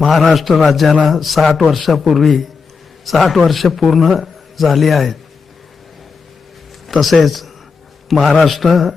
महाराष्ट्र राज्याला साठ वर्षापूर्वी साठ वर्ष पूर्ण झाली आहेत. तसेच महाराष्ट्र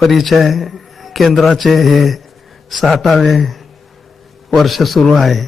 परिचय केंद्राचे हे साठावे वर्ष सुरू आहे.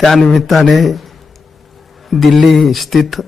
त्यानिमित्ताने दिल्ली स्थित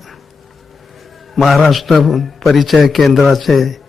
महाराष्ट्र परिचय केंद्राचे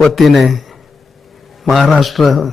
वतीने महाराष्ट्र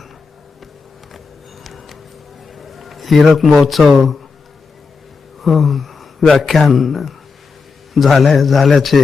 हिरक महोत्सव व्याख्यान झाल्या झाल्याचे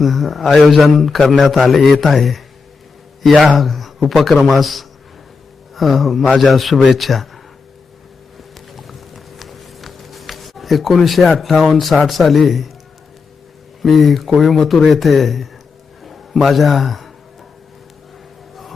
आयोजन करण्यात आले येत आहे. या उपक्रमास माझ्या शुभेच्छा. एकोणीसशे अठ्ठावन्न साठ साली मी कोईमतूर येथे माझ्या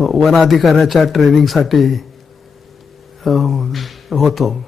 वनाधिकाऱ्याच्या ट्रेनिंगसाठी होतो.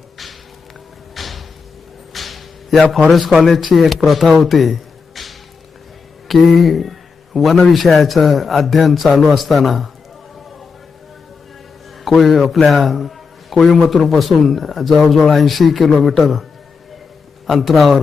या फॉरेस्ट कॉलेजची एक प्रथा होती की वनविषयाचं अध्ययन चालू असताना कोई आपल्या कोईमतूरपासून जवळजवळ ऐंशी किलोमीटर अंतरावर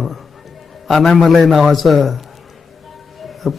अनायमलय नावाचं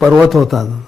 पर्वत होता.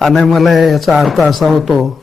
अनायमलय याचा अर्थ असा होतो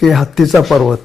की हत्तीचा पर्वत.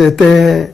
तेथे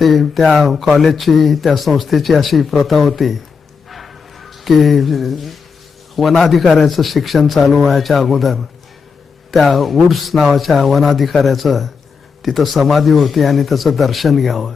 ते त्या कॉलेजची त्या संस्थेची अशी प्रथा होती की वनाधिकाऱ्याचं शिक्षण चालू व्हायच्या अगोदर त्या वुड्स नावाच्या वनाधिकाऱ्याचं तिथं समाधी होती आणि त्याचं दर्शन घ्यावं.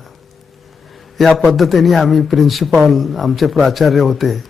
या पद्धतीने आम्ही प्रिन्सिपॉल आमचे प्राचार्य होते.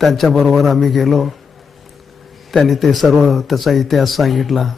त्यांच्याबरोबर आम्ही गेलो. त्यांनी ते सर्व त्याचा इतिहास सांगितला.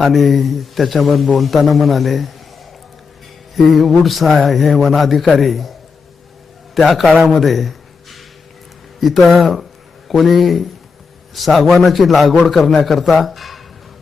आणि त्याच्यावर बोलताना म्हणाले ही उडसा हा हे वनाधिकारी त्या काळामध्ये इथं कोणी सागवानाची लागवड करण्याकरता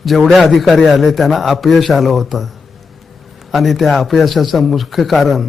जेवढे अधिकारी आले त्यांना अपयश आलं होतं. आणि त्या अपयशाचं मुख्य कारण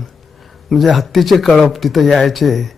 म्हणजे हत्तीचे कळप तिथं यायचे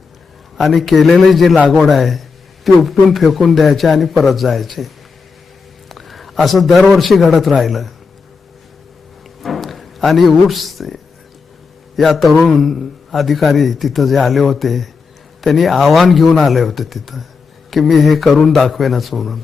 आणि केलेली जी लागवड आहे ती उपटून फेकून द्यायचे आणि परत जायचे. असं दरवर्षी घडत राहिलं. आणि उट्स या तरुण अधिकारी तिथं जे आले होते त्यांनी आव्हान घेऊन आले होते तिथं की मी हे करून दाखवेनच म्हणून.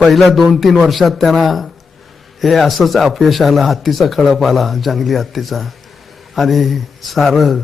पहिल्या दोन तीन वर्षात त्यांना हे असंच अपयश आलं हत्तीचा खळप आला जंगली हत्तीचा. आणि सारं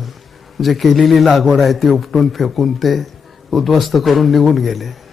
जे केलेली लागवड आहे ती उपटून फेकून ते उद्ध्वस्त करून निघून गेले.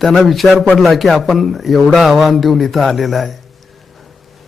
त्यांना विचार पडला की आपण एवढं आव्हान देऊन इथं आलेलं आहे.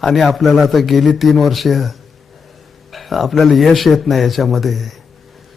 आणि आपल्याला आता गेली तीन वर्ष आपल्याला यश येत नाही याच्यामध्ये.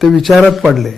ते विचारात पडले.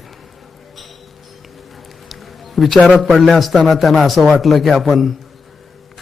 विचारात पडले असताना त्यांना असं वाटलं की आपण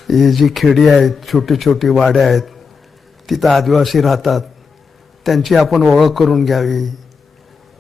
ही जी खेडी आहेत छोटी छोटी वाड्या आहेत तिथं आदिवासी राहतात त्यांची आपण ओळख करून घ्यावी.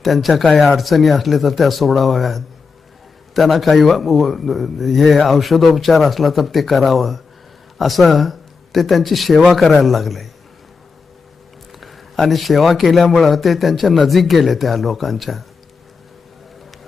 त्यांच्या काही अडचणी असल्या तर त्या सोडाव्यात त्यांना काही हे औषधोपचार असला तर ते करावं. असं ते त्यांची सेवा करायला लागले. आणि सेवा केल्यामुळं ते त्यांच्या नजीक गेले त्या लोकांच्या.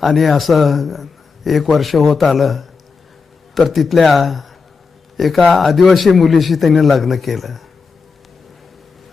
आणि असं एक वर्ष होत आलं तर तिथल्या एका आदिवासी मुलीशी त्यांनी लग्न केलं.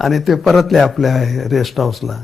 आणि ते परतले आपल्या रेस्ट हाऊसला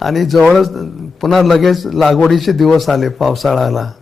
आणि जवळच पुन्हा लगेच लागवडीचे दिवस आले पावसाळ्याला.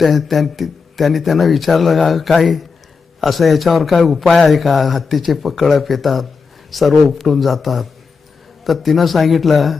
त्या- त्यांनी त्यांना विचारलं का काही असं याच्यावर काय उपाय आहे का? हत्तीचे कळप येतात सर्व उपटून जातात. तर तिनं सांगितलं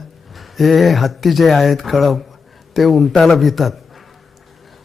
हे हत्ती जे आहेत कळप ते उंटाला भितात.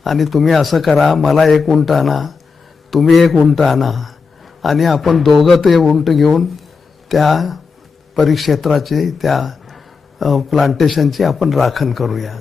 आणि तुम्ही असं करा मला एक उंट आणा तुम्ही एक उंट आणा. आणि आपण दोघं ते उंट घेऊन त्या परिक्षेत्राची त्या प्लांटेशनची आपण राखण करूया.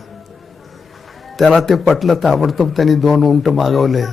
त्याला ते पटलं ताबडतोब त्यांनी दोन उंट मागवले.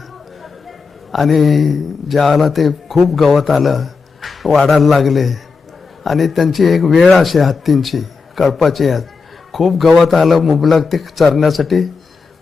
आणि ज्यावेळेला ते खूप गवत आलं वाढायला लागले. आणि त्यांची एक वेळ अशी हत्तींची कळपाची आहेत खूप गवत आलं मुबलक ते चरण्यासाठी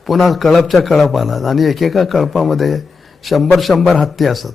पुन्हा कळपच्या कळप आला. आणि एकेका कळपामध्ये शंभर शंभर हत्ती असत.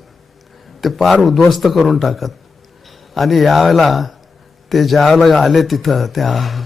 ते पार उद्ध्वस्त करून टाकत. आणि यावेळेला ते ज्यावेळेला आले तिथं त्या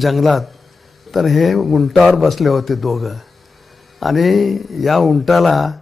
जंगलात तर हे उंटावर बसले होते दोघं. आणि या उंटाला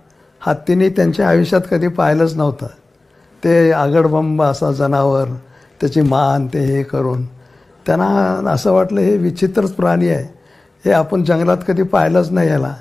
हत्तीने त्यांच्या आयुष्यात कधी पाहिलंच नव्हतं. ते आगडबंब असा जनावर त्याची मान ते हे करून त्यांना असं वाटलं हे विचित्रच प्राणी आहे. हे आपण जंगलात कधी पाहिलंच नाही याला.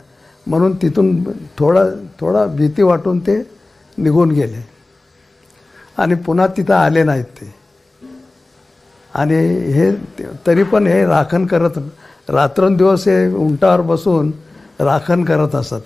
म्हणून तिथून थोडा थोडा भीती वाटून ते निघून गेले. आणि पुन्हा तिथं आले नाहीत ते. आणि हे तरी पण हे राखण करत रात्रंदिवस हे उंटावर बसून राखण करत असत.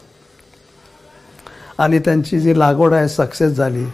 आणि त्यांची जी लागवड आहे सक्सेस झाली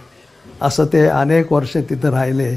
असं ते अनेक वर्षे तिथं राहिले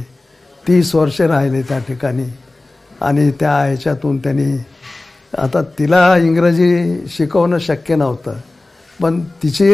तीस वर्षे राहिले त्या ठिकाणी. आणि त्या ह्याच्यातून त्यांनी आता तिला इंग्रजी शिकवणं शक्य नव्हतं पण तिची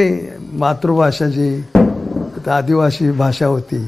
मातृभाषा जी आदिवासी भाषा होती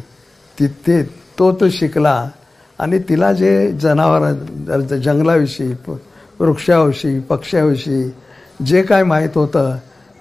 ती ते तो तो शिकला. आणि तिला जे जनावर जंगलाविषयी वृक्षाविषयी पक्ष्याविषयी जे काय माहीत होतं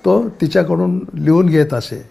तो तिच्याकडून लिहून घेत असे.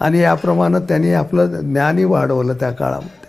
आणि याप्रमाणे त्यांनी आपलं ज्ञानही वाढवलं त्या काळामध्ये.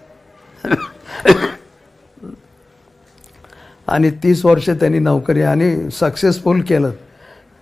आणि तीस वर्षे त्यांनी नोकरी आणि सक्सेसफुल केलं.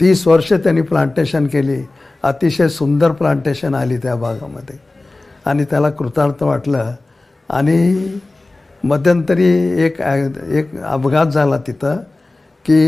तीस वर्षे त्यांनी प्लांटेशन केली. अतिशय सुंदर प्लांटेशन आली त्या भागामध्ये. आणि त्याला कृतार्थ वाटलं. आणि मध्यंतरी एक एक अपघात झाला तिथं की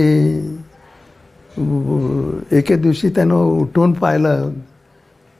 एके दिवशी त्यानं उठून पाहिलं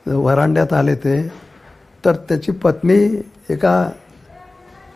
वरांड्यात आले ते. तर त्याची पत्नी एका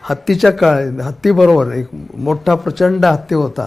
हत्तीच्या काळ हत्तीबरोबर एक मोठा प्रचंड हत्ती होता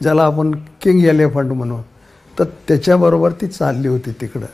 ज्याला आपण किंग एलिफंट म्हणू. तर त्याच्याबरोबर ती चालली होती तिकडं.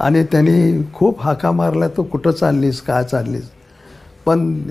आणि त्यांनी खूप हाका मारल्या तू कुठं चाललीस काय चाललीस? पण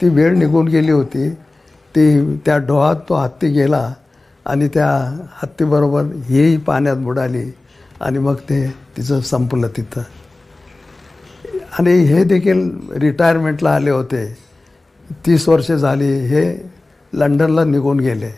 ती वेळ निघून गेली होती. ती त्या डोहात तो हत्ती गेला आणि त्या हत्तीबरोबर हेही पाण्यात बुडाली आणि मग ते तिचं संपलं तिथं. आणि हे देखील रिटायरमेंटला आले होते. तीस वर्षे झाली हे लंडनला निघून गेले.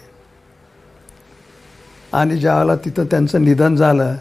आणि ज्यावेळेला तिथं त्यांचं निधन झालं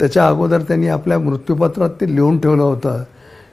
त्याच्या अगोदर त्यांनी आपल्या मृत्यूपत्रात ते लिहून ठेवलं होतं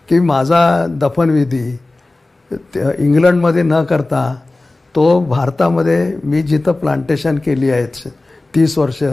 की माझा दफनविधी त्या इंग्लंडमध्ये न करता तो भारतामध्ये मी जिथं प्लांटेशन केली आहे तीस वर्ष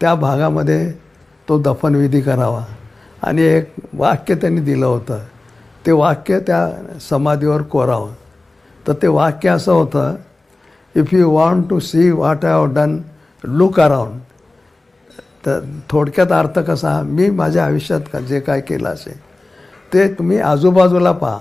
त्या भागामध्ये तो दफनविधी करावा. आणि एक वाक्य त्यांनी दिलं होतं. ते वाक्य त्या समाधीवर कोरावं. तर ते वाक्य असं होतं if you want to see what I have done look around तर थोडक्यात अर्थ कसा मी माझ्या आयुष्यात का जे काय केलं असेल ते तुम्ही आजूबाजूला पहा.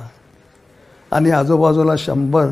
आणि आजूबाजूला शंभर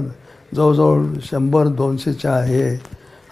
जवळजवळ शंभर दोनशेच्या हे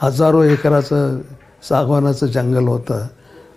हजारो एकराचं सागवानाचं जंगल होतं.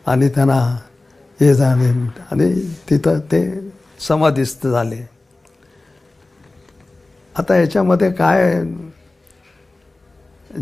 आणि त्यांना हे झाले. आणि तिथं ते समाधिस्थ झाले. आता याच्यामध्ये काय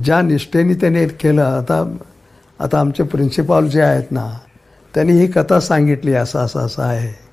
ज्या निष्ठेने त्याने केलं आता आता आमचे प्रिन्सिपॉल जे आहेत ना त्यांनी ही कथा सांगितली असं असं असं आहे.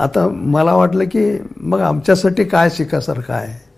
आता मला वाटलं की मग आमच्यासाठी काय शिकासारखं आहे?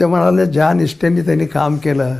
ते म्हणाले ज्या निष्ठेने त्यांनी काम केलं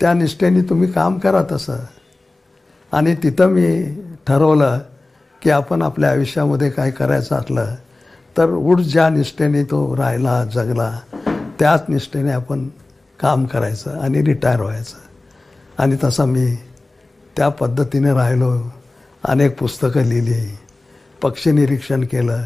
त्या निष्ठेने तुम्ही काम करा तसं. आणि तिथं मी ठरवलं की आपण आपल्या आयुष्यामध्ये काय करायचं असलं तर उठ ज्या निष्ठेने तो राहिला जगला त्याच निष्ठेने आपण काम करायचं आणि रिटायर व्हायचं. आणि तसं मी त्या पद्धतीने राहिलो अनेक पुस्तकं लिहिली. पक्षी निरीक्षण केलं.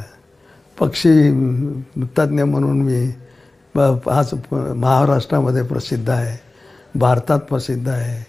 पक्षी तज्ज्ञ म्हणून मी आज महाराष्ट्रामध्ये प्रसिद्ध आहे. भारतात प्रसिद्ध आहे.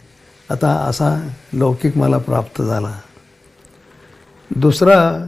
आता असा लौकिक मला प्राप्त झाला. दुसरा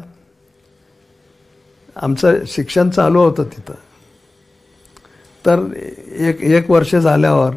आमचं शिक्षण चालू होतं तिथं. तर एक एक वर्ष झाल्यावर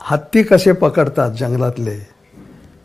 हत्ती कसे पकडतात जंगलातले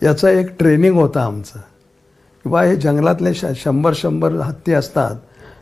याचं एक ट्रेनिंग होतं आमचं. किंवा हे जंगलातले श शंभर शंभर हत्ती असतात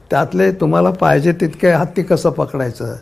त्यातले तुम्हाला पाहिजे तितके हत्ती कसं पकडायचं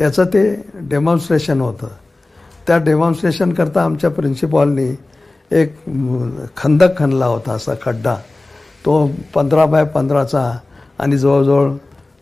याचं ते डेमॉन्स्ट्रेशन होतं. त्या डेमॉन्स्ट्रेशन करता आमच्या प्रिन्सिपॉलनी एक खंदक खणला होता असा खड्डा. तो पंधरा बाय पंधराचा आणि जवळजवळ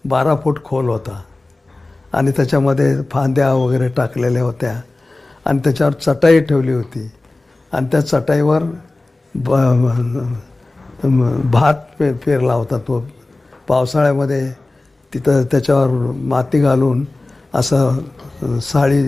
बारा फूट खोल होता. आणि त्याच्यामध्ये फांद्या वगैरे टाकलेल्या होत्या. आणि त्याच्यावर चटाई ठेवली होती. आणि त्या चटाईवर ब भात पे पेरला होता तो. पावसाळ्यामध्ये तिथं त्याच्यावर माती घालून असं साळी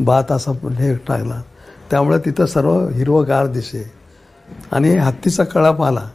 भात असा हे टाकला. त्यामुळे तिथं सर्व हिरवंगार दिसे. आणि हत्तीचा कळप आला.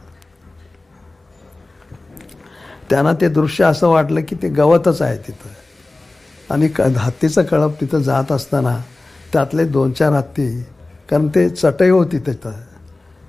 त्यांना ते दृश्य असं वाटलं की ते गवतच आहे तिथं. आणि क हत्तीचं कळप तिथं जात असताना त्यातले दोन चार हत्ती कारण ते चटई होती तिथं.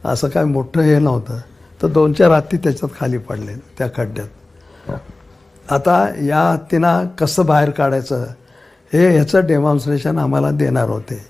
असं काय मोठं हे नव्हतं. तर दोन चार हत्ती त्याच्यात खाली पडले त्या खड्ड्यात. आता या हत्तींना कसं बाहेर काढायचं? हे ह्याचं डेमॉन्स्ट्रेशन आम्हाला देणार होते.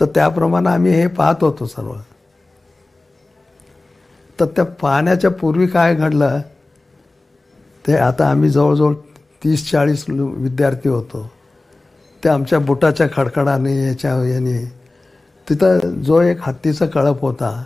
तर त्याप्रमाणे आम्ही हे पाहत होतो सर्व. तर त्या पाहण्याच्या पूर्वी काय घडलं? ते आता आम्ही जवळजवळ तीस चाळीस विद्यार्थी होतो. ते आमच्या बुटाच्या खडखडाने याच्या याने. तिथं जो एक हत्तीचा कळप होता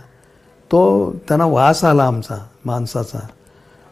तो त्यांना वास आला आमचा माणसाचा.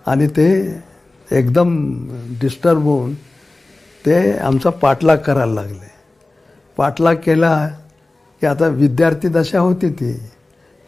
आणि ते एकदम डिस्टर्ब होऊन ते आमचा पाठलाग करायला लागले. पाठलाग केला की आता विद्यार्थी दशा होती ती.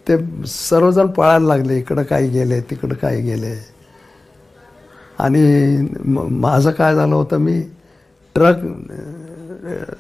ते सर्वजण पळायला लागले इकडं काही गेले तिकडं काही गेले. आणि माझं काय झालं होतं मी ट्रक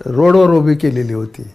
रोडवर उभी केलेली होती.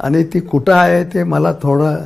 आणि ती कुठं आहे ते मला थोडं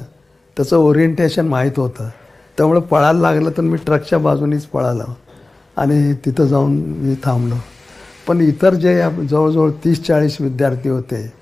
त्याचं ओरिएंटेशन माहीत होतं. त्यामुळे पळायला लागलं तर मी ट्रकच्या बाजूनीच पळालो. आणि तिथं जाऊन मी थांबलो. पण इतर जे जवळजवळ तीस चाळीस विद्यार्थी होते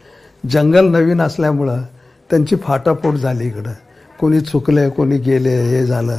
जंगल नवीन असल्यामुळं त्यांची फाटाफूट झाली इकडं. कोणी चुकले कोणी गेले हे झालं.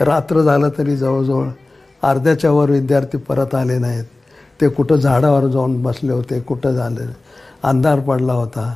रात्र झालं तरी जवळजवळ अर्ध्याच्या वर विद्यार्थी परत आले नाहीत. ते कुठं झाडावर जाऊन बसले होते कुठं झालं अंधार पडला होता.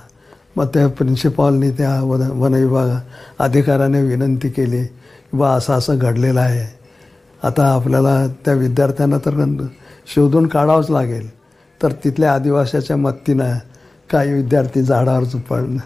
मग त्या प्रिन्सिपॉलनी त्या वन वनविभाग अधिकाऱ्याने विनंती केली की बा असं असं घडलेलं आहे. आता आपल्याला त्या विद्यार्थ्यांना तर शोधून काढावंच लागेल. तर तिथल्या आदिवासाच्या मत्तीनं काही विद्यार्थी झाडावर पण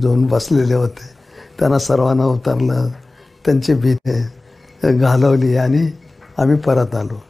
जाऊन बसलेले होते. त्यांना सर्वांना उतरलं त्यांची भीती घालवली आणि आम्ही परत आलो.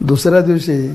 दुसऱ्या दिवशी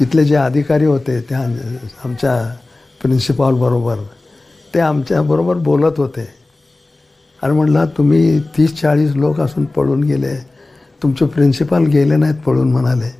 तिथले जे अधिकारी होते त्या आमच्या प्रिन्सिपॉलबरोबर ते आमच्याबरोबर बोलत होते. आणि म्हटलं तुम्ही तीस चाळीस लोक असून पळून गेले. तुमचे प्रिन्सिपाल गेले नाहीत पळून म्हणाले.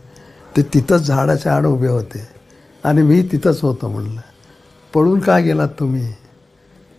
ते तिथंच झाडाच्या आड उभे होते. आणि मी तिथंच होतो म्हणलं. पळून का गेलात तुम्ही?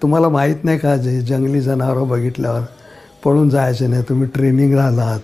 तुम्हाला माहीत नाही का जे जंगली जनावरं बघितल्यावर पळून जायचे नाही? तुम्ही ट्रेनिंग राहिलात.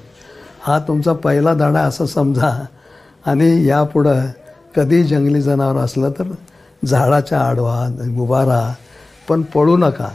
हा तुमचा पहिला धडा असं समजा. आणि यापुढं कधी जंगली जनावर असलं तर झाडाच्या आडवा गुबारा पण पळू नका.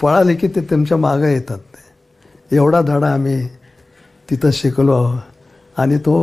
पळाले की ते तुमच्या मागं येतात. ते एवढा धडा आम्ही तिथं शिकलो आणि तो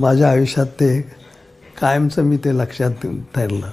माझ्या आयुष्यात ते कायमचं मी ते लक्षात ठरलं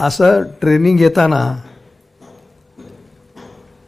असं ट्रेनिंग घेताना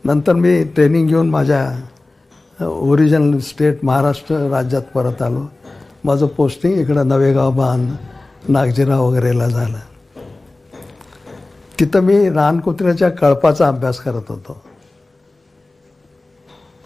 नंतर मी ट्रेनिंग घेऊन माझ्या ओरिजिनल स्टेट महाराष्ट्र राज्यात परत आलो. माझं पोस्टिंग इकडं नवेगाव बांध नागजिरा वगैरेला झालं. तिथं मी रानकुत्र्याच्या कळपाचा अभ्यास करत होतो.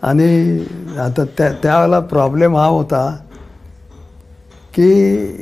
आणि आता त्या त्यावेळेला प्रॉब्लेम हा होता की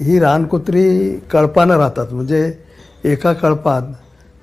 ही रानकुत्री कळपानं राहतात. म्हणजे एका कळपात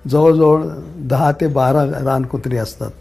जवळजवळ दहा ते बारा रानकुत्री असतात.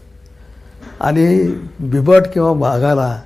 आणि बिबट किंवा वाघाला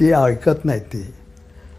ती ऐकत नाही ती.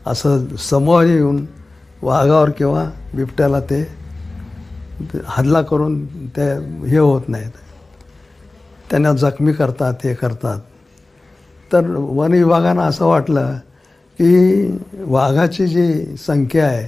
असं समोर येऊन वाघावर किंवा बिबट्याला ते हल्ला करून ते हे होत नाहीत. त्यांना जखमी करतात हे करतात. तर वन विभागानं असं वाटलं की वाघाची जी संख्या आहे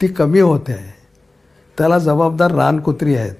ती कमी होते. आहे त्याला जबाबदार रानकुत्री आहेत.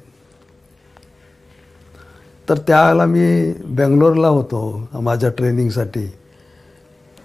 तर त्यावेळेला मी बेंगलोरला होतो माझ्या ट्रेनिंगसाठी.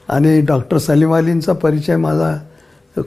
आणि डॉक्टर सलीम अलींचा परिचय माझा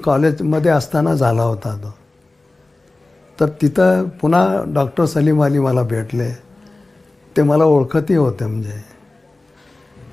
कॉलेजमध्ये असताना झाला होता तो. तर तिथं पुन्हा डॉक्टर सलीम अली मला भेटले. ते मला ओळखतही होते म्हणजे.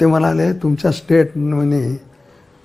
ते म्हणाले तुमच्या स्टेटनी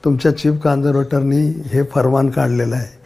तुमच्या चीफ कॉन्झर्वेटरनी हे फरमान काढलेलं आहे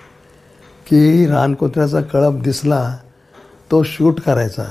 की रानकुत्र्याचा कळप दिसला तो शूट करायचा.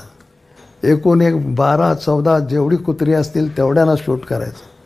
एकूण एक बारा चौदा जेवढी कुत्री असतील तेवढ्यांना शूट करायचं.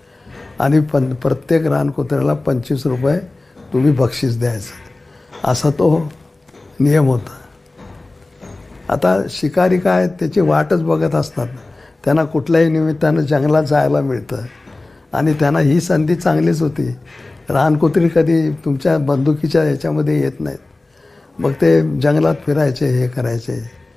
आणि पण प्रत्येक रानकुत्र्याला पंचवीस रुपये तुम्ही बक्षीस द्यायचं. असा तो नियम होता. आता शिकारी काय त्याची वाटच बघत असतात. त्यांना कुठल्याही निमित्तानं जंगलात जायला मिळतं. आणि त्यांना ही संधी चांगलीच होती. रानकुत्री कधी तुमच्या बंदुकीच्या याच्यामध्ये येत नाहीत. मग ते जंगलात फिरायचे हे करायचे.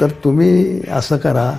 तर तुम्ही असं करा.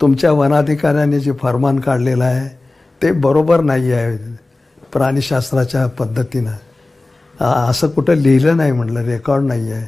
तुमच्या वनाधिकाऱ्याने जे फरमान काढलेलं आहे ते बरोबर नाही आहे प्राणीशास्त्राच्या पद्धतीनं. असं कुठं लिहिलं नाही म्हटलं रेकॉर्ड नाही आहे.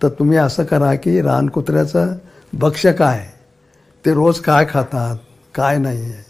तर तुम्ही असं करा की रानकुत्र्याचं भक्ष काय? ते रोज काय खातात काय नाही आहे.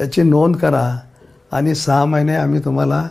याची नोंद करा आणि सहा महिने आम्ही तुम्हाला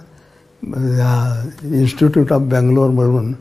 इन्स्टिट्यूट ऑफ बँगलोर म्हणून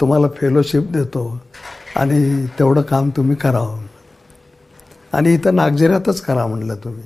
तुम्हाला फेलोशिप देतो आणि तेवढं काम तुम्ही करावं. आणि इथं नागझिरातच करा म्हटलं तुम्ही.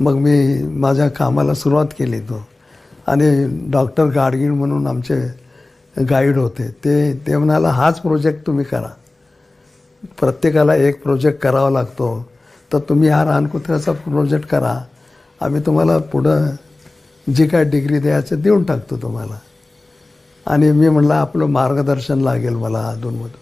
मग मी माझ्या कामाला सुरुवात केली तो. आणि डॉक्टर गाडगीळ म्हणून आमचे गाईड होते. ते ते म्हणाला हाच प्रोजेक्ट तुम्ही करा. प्रत्येकाला एक प्रोजेक्ट करावा लागतो. तर तुम्ही हा रानकुत्र्याचा प्रोजेक्ट करा. आम्ही तुम्हाला पुढं जी काय डिग्री द्यायचं देऊन टाकतो तुम्हाला. आणि मी म्हणलं आपलं मार्गदर्शन लागेल मला अधूनमधून.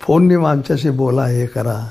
फोनने आमच्याशी बोला हे करा.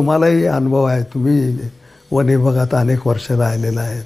तुम्हालाही अनुभव आहे. तुम्ही वन विभागात अनेक वर्ष राहिलेलं आहेत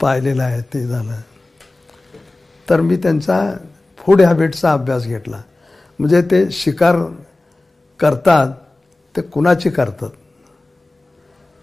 पाहिलेलं आहे ते झालं. तर मी त्यांचा फूड हॅबिटचा अभ्यास घेतला. म्हणजे ते शिकार करतात ते कुणाची करतात?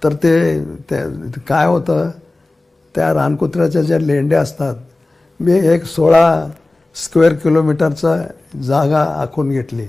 तर ते ते काय होतं? त्या रानकुत्र्याच्या ज्या लेंड्या असतात मी एक सोळा स्क्वेअर किलोमीटरचा जागा आखून घेतली.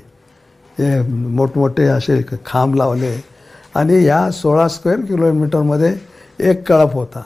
हे मोठमोठे असे खांब लावले. आणि या सोळा स्क्वेअर किलोमीटरमध्ये एक कळप होता.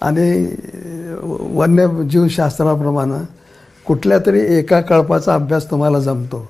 आणि वन्यजीवशास्त्राप्रमाणे कुठल्या तरी एका कळपाचा अभ्यास तुम्हाला जमतो.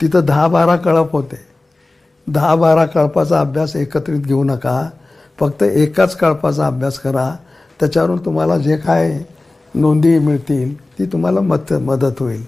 तिथं दहा बारा कळप होते. दहा बारा कळपाचा अभ्यास एकत्रित घेऊ नका. फक्त एकाच कळपाचा अभ्यास करा. त्याच्यावरून तुम्हाला जे काय नोंदी मिळतील ती तुम्हाला मत मदत होईल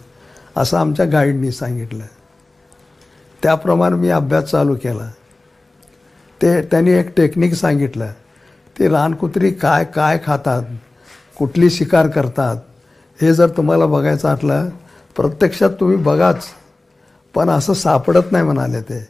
असं आमच्या गाईडनी सांगितलं. त्याप्रमाणे मी अभ्यास चालू केला. ते त्यांनी एक टेक्निक सांगितलं. ते रानकुत्री काय काय खातात कुठली शिकार करतात हे जर तुम्हाला बघायचं असलं प्रत्यक्षात तुम्ही बघाच. पण असं सापडत नाही म्हणाले ते.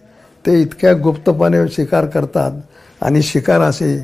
ते इतक्या गुप्तपणे शिकार करतात आणि शिकार असे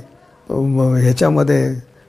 ह्याच्यामध्ये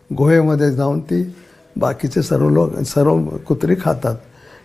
गुहेमध्ये जाऊन ती बाकीचे सर्व लोक सर्व कुत्री खातात.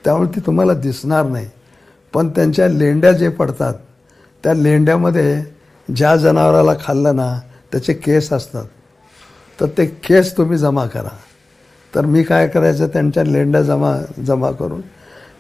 त्यामुळे ती तुम्हाला दिसणार नाही. पण त्यांच्या लेंड्या जे पडतात त्या लेंड्यामध्ये ज्या जनावराला खाल्लं ना त्याचे केस असतात. तर ते केस तुम्ही जमा करा. तर मी काय करायचं त्यांच्या लेंड्या जमा जमा करून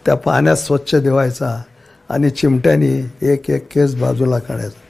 त्या पाण्यात स्वच्छ देवायचा आणि चिमट्यानी एक एक केस बाजूला काढायचा.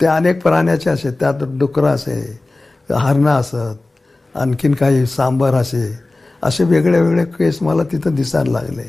ते अनेक प्राण्याचे असे त्यात डुकरं असे हरणं असत आणखीन काही सांबर असे असे वेगळे वेगळे केस मला तिथं दिसायला लागले.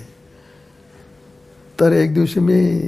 तर एक दिवशी मी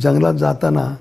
जंगलात जाताना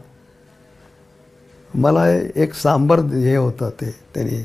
मला एक सांबर हे होतं ते त्यांनी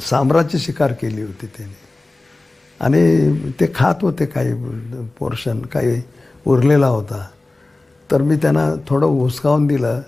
सांबराची शिकार केली होती त्यांनी. आणि ते खात होते काही पोर्शन काही उरलेला होता. तर मी त्यांना थोडं हुसकावून दिलं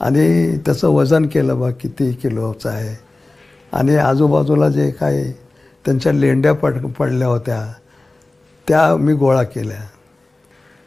आणि त्याचं वजन केलं बा किती किलोचं आहे. आणि आजूबाजूला जे काही त्यांच्या लेंड्या पड पडल्या होत्या त्या मी गोळा केल्या.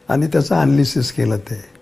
आणि त्याचं अनालिसिस केलं ते.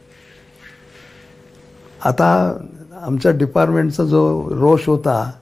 आता आमच्या डिपार्टमेंटचा जो रोष होता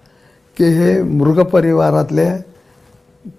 की हे मृगपरिवारातले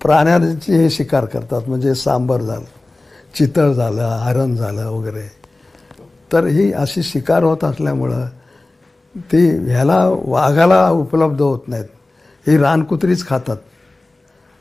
प्राण्यांची हे शिकार करतात. म्हणजे सांबर झालं चितळ झालं हरण झालं वगैरे. तर ही अशी शिकार होत असल्यामुळं ती ह्याला वाघाला उपलब्ध होत नाहीत. ही रानकुत्रीच खातात.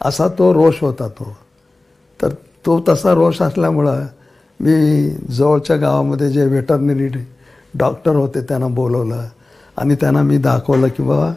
असा तो रोष होता तो. तर तो तसा रोष असल्यामुळं मी जवळच्या गावामध्ये जे व्हेटरनरी डॉक्टर होते त्यांना बोलवलं. आणि त्यांना मी दाखवलं की बाबा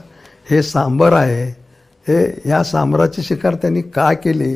हे सांबर आहे. हे ह्या सांबराची शिकार त्यांनी का केली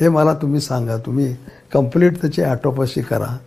हे मला तुम्ही सांगा. तुम्ही कंप्लीट त्याची ॲटोपशी करा.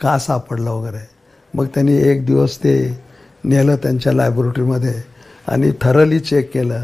का सापडलं वगैरे. मग त्यांनी एक दिवस ते नेलं त्यांच्या लायब्रोटरीमध्ये आणि थरली चेक केलं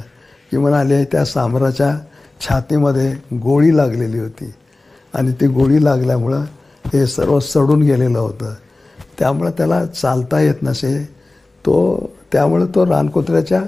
की म्हणाले त्या सांबराच्या छातीमध्ये गोळी लागलेली होती. आणि ती गोळी लागल्यामुळं हे सर्व सडून गेलेलं होतं. त्यामुळं त्याला चालता येत नसे. तो त्यामुळे तो रानकुत्र्याच्या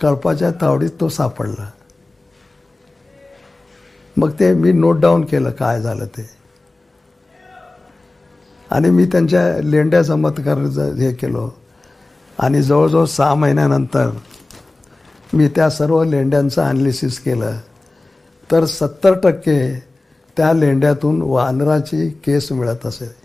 कळपाच्या तावडीत तो सापडला. मग ते मी नोट डाऊन केलं काय झालं ते. आणि मी त्यांच्या लेंड्या जमत हे केलो. आणि जवळजवळ सहा महिन्यानंतर मी त्या सर्व लेंड्यांचं अनालिसिस केलं. तर सत्तर टक्के त्या लेंड्यातून वानराची केस मिळत असे.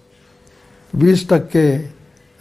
वीस टक्के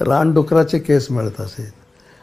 रानडुकराचे केस मिळत असे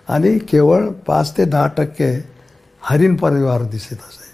आणि केवळ पाच ते दहा टक्के हरिण परिवार दिसत असे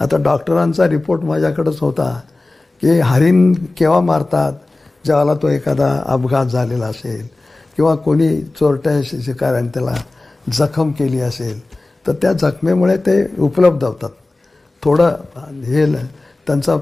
आता डॉक्टरांचा रिपोर्ट माझ्याकडंच होता की हरिण केव्हा मारतात ज्याला तो एखादा अपघात झालेला असेल किंवा कोणी चोरट्या शिकाऱ्याने त्याला जखम केली असेल तर त्या जखमेमुळे ते उपलब्ध होतात. थोडं हे त्यांचा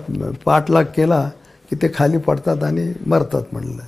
पाठलाग केला की ते खाली पडतात आणि मरतात म्हणलं.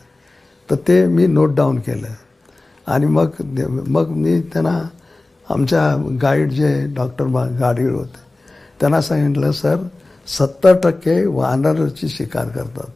तर ते मी नोट डाऊन केलं. आणि मग मग मी त्यांना आमच्या गाईड जे डॉक्टर गाडीवर होते त्यांना सांगितलं सर सत्तर टक्के वानरची शिकार करतात.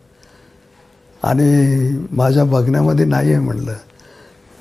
आणि माझ्या बघण्यामध्ये नाही आहे म्हणलं.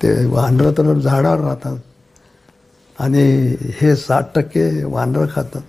ते वानरं तर झाडावर राहतात. आणि हे साठ टक्के वानरं खातात.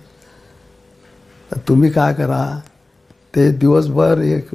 तर तुम्ही काय करा? ते दिवसभर एक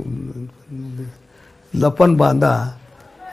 लपण बांधा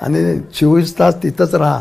आणि चोवीस तास तिथंच राहा.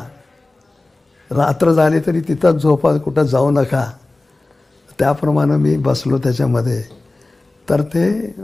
रात्र झाली तरी तिथंच झोपा कुठं जाऊ नका. त्याप्रमाणे मी बसलो त्याच्यामध्ये. तर ते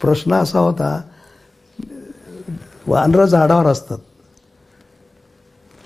प्रश्न असा होता वानरं झाडावर असतात.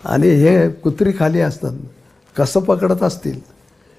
आणि हे कुत्री खाली असतात. कसं पकडत असतील?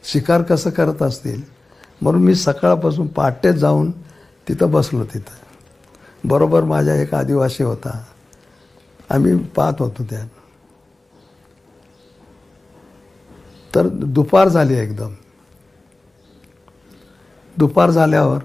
शिकार कसं करत असतील? म्हणून मी सकाळपासून पहाटेच जाऊन तिथं बसलो तिथं. बरोबर माझ्या एक आदिवासी होता. आम्ही पाहत होतो त्या. तर दुपार झाली एकदम. दुपार झाल्यावर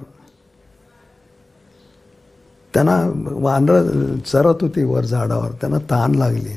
त्यांना वानरं चरत होती वर झाडावर. त्यांना तहान लागली.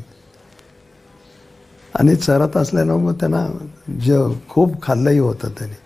आणि चरत असल्यानं मग त्यांना जे खूप खाल्लंही होतं त्याने.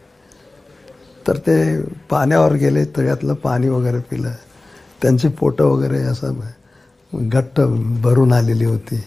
तर ते पाण्यावर गेले तळ्यातलं पाणी वगैरे पिलं. त्यांची पोटं वगैरे असं घट्ट भरून आलेली होती.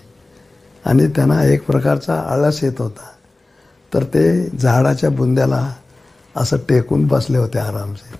आणि त्यांना एक प्रकारचा आळस येत होता. तर ते झाडाच्या बुंद्याला असं टेकून बसले होते आरामसे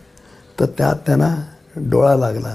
तर त्यात त्यांना डोळा लागला.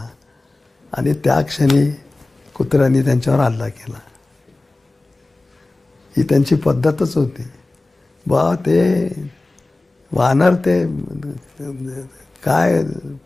आणि त्या क्षणी कुत्र्यांनी त्यांच्यावर हल्ला केला. ही त्यांची पद्धतच होती. बा ते वानर ते काय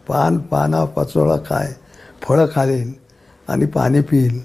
पान पाना पाचोळा काय फळं खालील आणि पाणी पिईल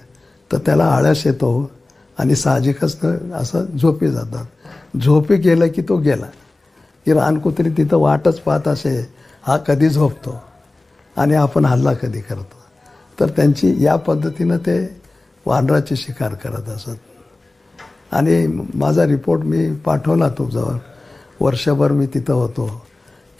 तर त्याला आळस येतो आणि साहजिकच तर असं झोपी जातात. झोपी गेलं की तो गेला. की रानकुत्री तिथं वाटच पाहत असे हा कधी झोपतो? आणि आपण हल्ला कधी करतो? तर त्यांची या पद्धतीनं ते वानराची शिकार करत असत. आणि माझा रिपोर्ट मी पाठवला तुझ्यावर वर्षभर मी तिथं होतो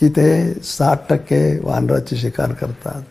की ते साठ टक्के वानराची शिकार करतात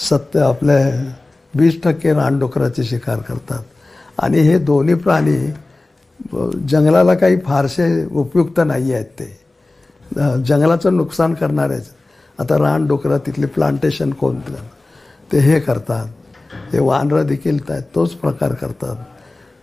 सत्य आपले वीस टक्के रानडुकराची शिकार करतात. आणि हे दोन्ही प्राणी जंगलाला काही फारसे उपयुक्त नाही आहेत ते. जंगलाचं नुकसान करणारेच. आता रानडुकरं तिथले प्लांटेशन कोण ते हे करतात. ते वानरं देखील तोच प्रकार करतात.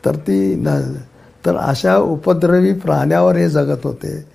तर ती न तर अशा उपद्रवी प्राण्यावर हे जगत होते.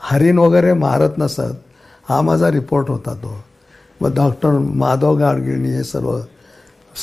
हरिण वगैरे मारत नसत. हा माझा रिपोर्ट होता तो. मग डॉक्टर माधव गाडगिळणी हे सर्व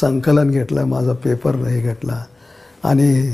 संकलन घेतलं माझा पेपर हे घेतला आणि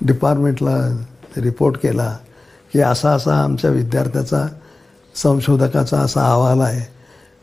डिपार्टमेंटला रिपोर्ट केला की असा असा आमच्या विद्यार्थ्याचा संशोधकाचा असा अहवाल आहे.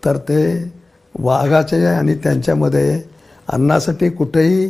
तर ते वाघाचे आणि त्यांच्यामध्ये अन्नासाठी कुठेही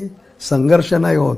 संघर्ष नाही होत.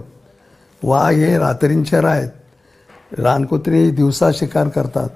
वाघ हे रात्रींचर आहेत. रानकुत्री दिवसा शिकार करतात.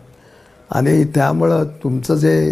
आणि त्यामुळं तुमचं जे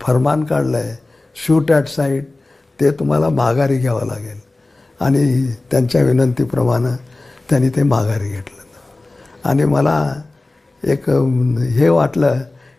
फरमान काढलं आहे शूट ॲट साईट ते तुम्हाला माघारी घ्यावं लागेल. आणि त्यांच्या विनंतीप्रमाणे त्यांनी ते माघारी घेतलं. आणि मला एक हे वाटलं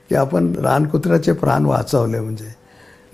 की आपण रानकुत्र्याचे प्राण वाचवले म्हणजे.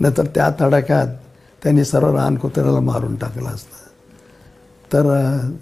नंतर त्या तडाख्यात त्यांनी सर्व रानकुत्र्याला मारून टाकलं असतं. तर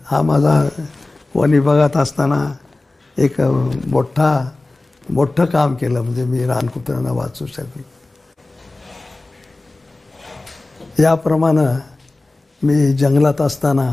हा माझा वन विभागात असताना एक मोठा मोठं काम केलं. म्हणजे मी रानकुत्र्यांना वाचू शकेन याप्रमाणे मी जंगलात असताना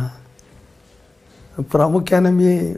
प्रामुख्याने मी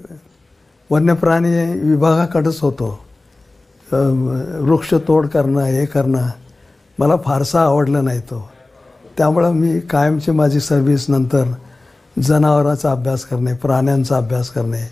वन्यप्राणी विभागाकडेच होतो. वृक्षतोड करणं हे करणं मला फारसा आवडलं नाही तो. त्यामुळं मी कायमची माझी सर्व्हिस नंतर जनावराचा अभ्यास करणे प्राण्यांचा अभ्यास करणे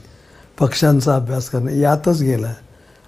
पक्ष्यांचा अभ्यास करणे यातच गेलं.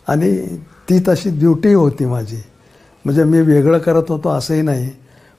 आणि ती तशी ड्युटी होती माझी. म्हणजे मी वेगळं करत होतो असंही नाही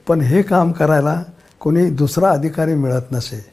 पण हे काम करायला कोणी दुसरा अधिकारी मिळत नसे.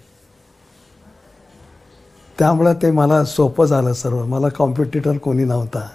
त्यामुळं ते मला सोपं झालं सर्व. मला कॉम्पिटिटर कोणी नव्हता.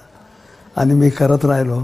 आणि मी करत राहिलो.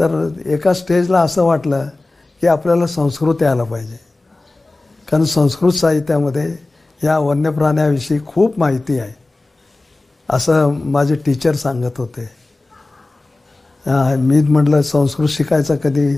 तर एका स्टेजला असं वाटलं की आपल्याला संस्कृती यायला पाहिजे. कारण संस्कृत साहित्यामध्ये या वन्य प्राण्याविषयी खूप माहिती आहे. असं माझे टीचर सांगत होते. मी म्हटलं संस्कृत शिकायचा कधी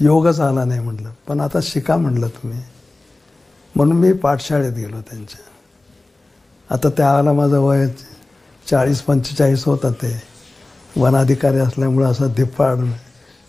योगच आला नाही म्हटलं. पण आता शिका म्हटलं तुम्ही. म्हणून मी पाठशाळेत गेलो त्यांच्या. आता त्यावेळेला माझं वय चाळीस पंचेचाळीस होतं ते वनाधिकारी असल्यामुळं असं धिप्पाड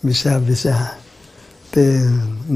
मिशा बिशा ते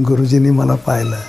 गुरुजींनी मला पाहिलं.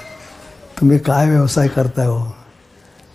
तुम्ही काय व्यवसाय करताय हो?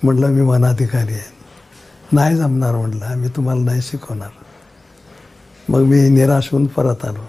म्हटलं मी वनाधिकारी आहे. नाही जमणार म्हटलं आम्ही तुम्हाला नाही शिकवणार. मग मी निराश होऊन परत आलो.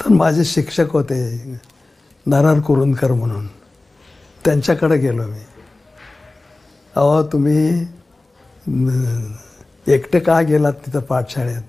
तर माझे शिक्षक होते नारार कुरुंदकर म्हणून. त्यांच्याकडे गेलो मी. अहो तुम्ही एकटे का गेलात तिथं पाठशाळेत?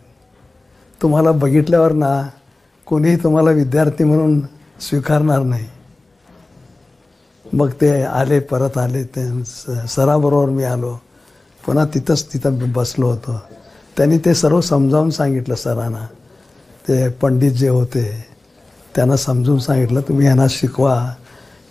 तुम्हाला बघितल्यावर ना कोणीही तुम्हाला विद्यार्थी म्हणून स्वीकारणार नाही. मग ते आले परत आले ते सराबरोबर मी आलो. पुन्हा तिथंच तिथं बसलो होतो. त्यांनी ते सर्व समजावून सांगितलं सरांना. ते पंडित जे होते त्यांना समजून सांगितलं तुम्ही यांना शिकवा.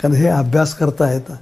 कारण हे अभ्यास करतायत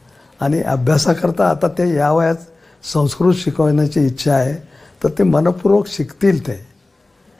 आणि अभ्यासाकरता आता ते या वयात संस्कृत शिकवण्याची इच्छा आहे तर ते मनपूर्वक शिकतील ते.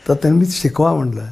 तर त्यांनी शिकवा म्हणलं.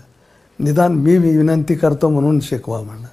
निदान मी विनंती करतो म्हणून शिकवा म्हणलं.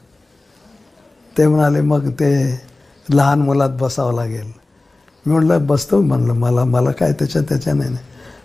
ते म्हणाले मग ते लहान मुलात बसावं लागेल. मी म्हटलं बसतो. म्हणलं मला मला काय त्याच्या त्याच्या नाही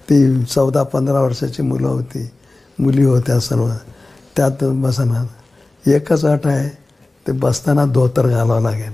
ती चौदा पंधरा वर्षाची मुलं होती मुली होत्या सर्व. त्यात बसणार एकच अट आहे ते बसताना धोतर घालावं लागेल.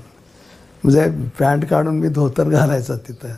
म्हणजे पॅन्ट काढून मी धोतर घालायचं तिथं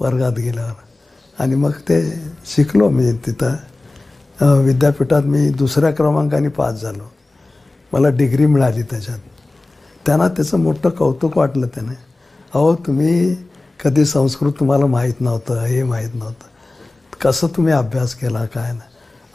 वर्गात गेल्यावर. आणि मग ते शिकलो मी तिथं. विद्यापीठात मी दुसऱ्या क्रमांकाने पास झालो. मला डिग्री मिळाली त्याच्यात. त्यांना त्याचं मोठं कौतुक वाटलं त्याने. अहो तुम्ही कधी संस्कृत तुम्हाला माहीत नव्हतं हे माहीत नव्हतं. कसं तुम्ही अभ्यास केला काय ना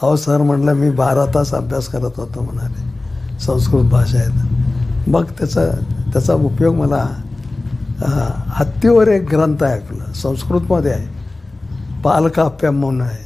अहो सर म्हटलं मी बारा तास अभ्यास करत होतो म्हणाले संस्कृत भाषा आहे मग त्याचा त्याचा उपयोग मला हत्तीवर एक ग्रंथ आहे आपलं संस्कृतमध्ये आहे. पालकाप्यम म्हणून आहे.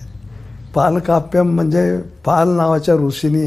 पालकाप्यम म्हणजे पाल नावाच्या ऋषीने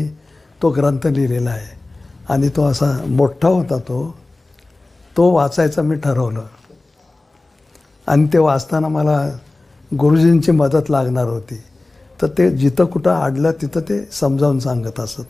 तो ग्रंथ लिहिलेला आहे. आणि तो असा मोठा होता तो तो वाचायचा मी ठरवलं. आणि ते वाचताना मला गुरुजींची मदत लागणार होती. तर ते जिथं कुठं आडलं तिथं ते समजावून सांगत असत.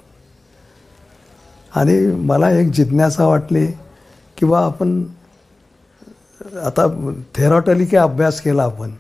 आणि मला एक जिज्ञासा वाटली किंवा आपण आता थेरॉटली अभ्यास केला आपण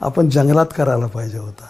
आपण जंगलात करायला पाहिजे होता.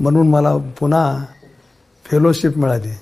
म्हणून मला पुन्हा फेलोशिप मिळाली.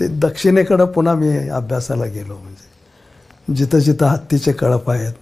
ते दक्षिणेकडं पुन्हा मी अभ्यासाला गेलो म्हणजे. जिथं जिथं हत्तीचे कळप आहेत.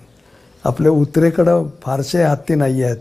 आपल्या उत्तरेकडं फारसे हत्ती नाही आहेत.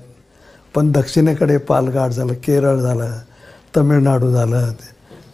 पण दक्षिणेकडे पालघाट झालं केरळ झालं तमिळनाडू झालं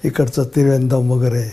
इकडचं त्रिवेंदम वगैरे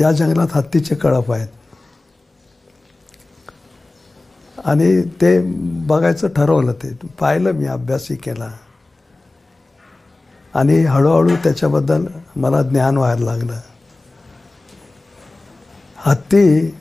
या जंगलात हत्तीचे कळप आहेत. आणि ते बघायचं ठरवलं ते पाहिलं मी अभ्यासही केला. आणि हळूहळू त्याच्याबद्दल मला ज्ञान व्हायला लागलं. हत्ती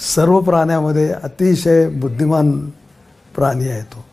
सर्व प्राण्यामध्ये अतिशय बुद्धिमान प्राणी आहे तो.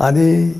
आणि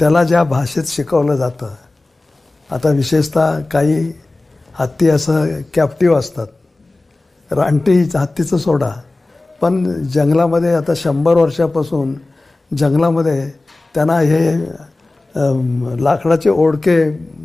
त्याला ज्या भाषेत शिकवलं जातं आता विशेषतः काही हत्ती असं कॅप्टिव्ह असतात. रानटी हत्तीचं सोडा. पण जंगलामध्ये आता शंभर वर्षापासून जंगलामध्ये त्यांना हे लाकडाचे ओढके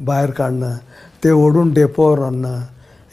बाहेर काढणं ते ओढून डेपोवर आणणं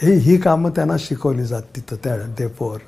ही ही कामं त्यांना शिकवली जात तिथं त्या डेपोवर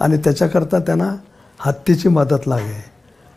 आणि त्याच्याकरता त्यांना हत्तीची मदत लागे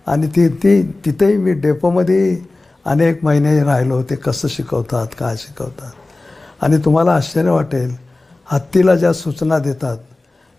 आणि ती ती तिथेही मी डेपोमध्ये अनेक महिने राहिलो ते कसं शिकवतात काय शिकवतात. आणि तुम्हाला आश्चर्य वाटेल हत्तीला ज्या सूचना देतात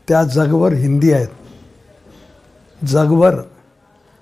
त्या जगभर हिंदी आहेत. जगभर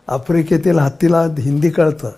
आफ्रिकेतील हत्तीला हिंदी कळतं.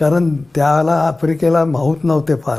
कारण त्याला आफ्रिकेला माहूत नव्हते फार.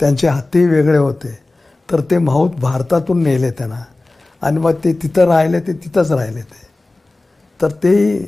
त्यांचे हत्ती वेगळे होते. तर ते माऊत भारतातून नेले त्यांना. आणि मग ते तिथं राहिले ते तिथंच राहिले ते. तर ते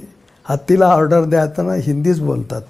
हत्तीला ऑर्डर द्याताना हिंदीच बोलतात.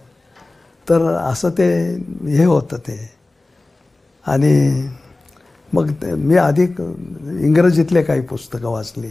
तर असं ते हे होतं ते. आणि मग ते- मी आधी इंग्रजीतले काही पुस्तकं वाचली.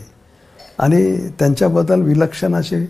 आणि त्यांच्याबद्दल विलक्षण अशी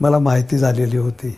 मला माहिती झालेली होती.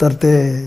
तर ते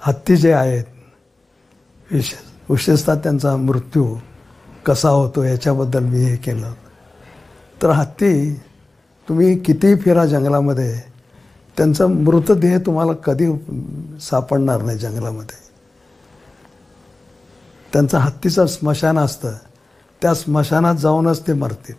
हत्ती जे आहेत विशेष विशेषतः त्यांचा मृत्यू कसा होतो याच्याबद्दल मी हे केलं. तर हत्ती तुम्ही कितीही फिरा जंगलामध्ये त्यांचा मृतदेह तुम्हाला कधी सापडणार नाही जंगलामध्ये. त्यांचं हत्तीचं स्मशान असतं त्या स्मशानात जाऊनच ते मरतील.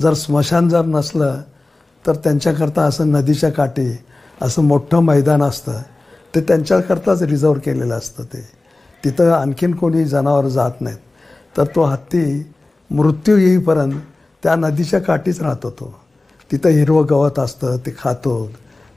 जर स्मशान जर नसलं तर त्यांच्याकरता असं नदीच्या काठी असं मोठं मैदान असतं ते त्यांच्याकरताच रिझर्व केलेलं असतं ते. तिथं आणखीन कोणी जनावर जात नाहीत. तर तो हत्ती मृत्यू येईपर्यंत त्या नदीच्या काठीच राहतो तो तिथं हिरवं गवत असतं ते खातो.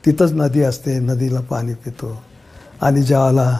तिथंच नदी असते नदीला पाणी पितो. आणि ज्यावेळेला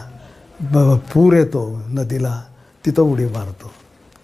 ब- पूर येतो नदीला तिथं उडी मारतो.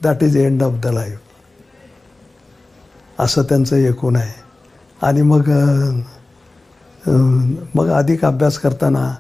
That is end of the life असं त्यांचं एकूण आहे. आणि मग मग अधिक अभ्यास करताना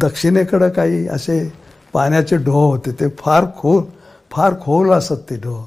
दक्षिणेकडं काही असे पाण्याचे ढोह होते ते फार खोल फार खोल असत ते ढोह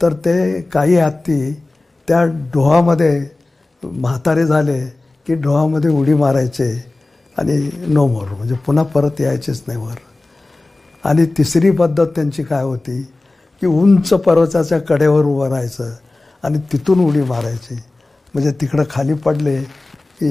तर ते काही हत्ती त्या डोहामध्ये म्हातारे झाले की डोहामध्ये उडी मारायचे आणि नो मोर म्हणजे पुन्हा परत यायचेच नाही वर. आणि तिसरी पद्धत त्यांची काय होती की उंच पर्वताच्या कडेवर उभं राहायचं आणि तिथून उडी मारायची. म्हणजे तिकडं खाली पडले की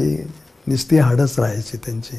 निस्ती हाडच राहायची त्यांची.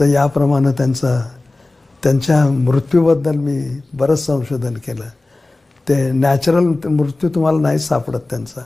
तर याप्रमाणे त्यांचा त्यांच्या मृत्यूबद्दल मी बरंच संशोधन केलं. ते नॅचरल मृत्यू तुम्हाला नाही सापडत त्यांचा.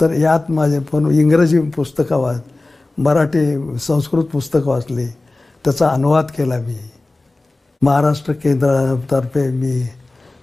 तर यात माझे पण इंग्रजी पुस्तकं वाच मराठी संस्कृत पुस्तकं वाचली. त्याचा अनुवाद केला मी. महाराष्ट्र केंद्रातर्फे मी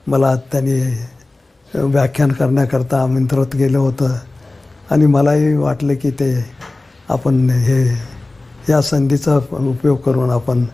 मला त्यांनी व्याख्यान करण्याकरता आमंत्रित गेलं होतं. आणि मलाही वाटलं की ते आपण हे या संधीचा उपयोग करून आपण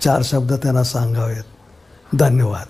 चार शब्द त्यांना सांगावेत. धन्यवाद.